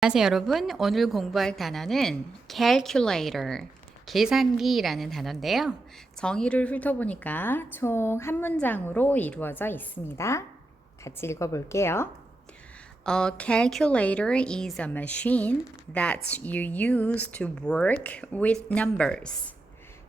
안녕하세요 여러분 오늘 공부할 단어는 calculator 계산기라는 단어인데요 정의를 훑어보니까 총 한 문장으로 이루어져 있습니다 같이 읽어볼게요 A calculator is a machine that you use to work with numbers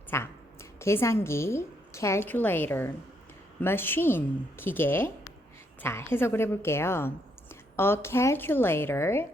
자 계산기 calculator machine 기계 자 해석을 해볼게요 A calculator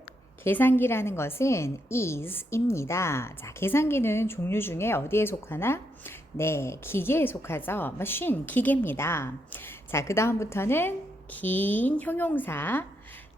계산기라는 것은 is입니다. 자, 계산기는 종류 중에 어디에 속하나? 네, 기계에 속하죠. machine, 기계입니다. 자, 그 다음부터는 긴 형용사.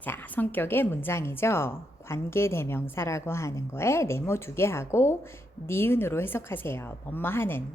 자, 성격의 문장이죠. 관계대명사라고 하는 거에 네모 두 개 하고 니은으로 해석하세요. 뭐뭐 하는.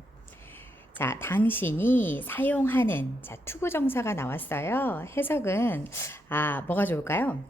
자, 당신이 사용하는. 자, 투부정사가 나왔어요. 해석은, 아, 뭐가 좋을까요?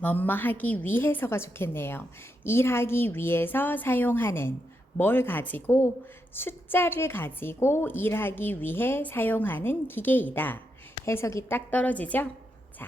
뭐뭐 하기 위해서가 좋겠네요. 일하기 위해서 사용하는 뭘 가지고 숫자를 가지고 일하기 위해 사용하는 기계이다. 해석이 딱 떨어지죠? 자,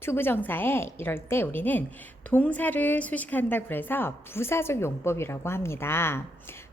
투부정사에 이럴 때 우리는 동사를 수식한다 그래서 부사적 용법이라고 합니다.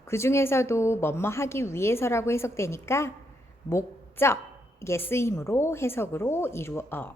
그 중에서도 뭐뭐 하기 위해서라고 해석되니까 목적의 쓰임으로 해석으로 이루어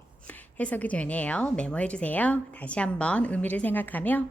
해석이 되네요. 메모해 주세요. 다시 한번 의미를 생각하며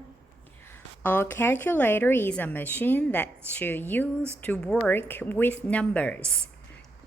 A calculator is a machine that you use to work with numbers.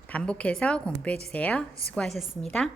반복해서 공부해 주세요. 수고하셨습니다.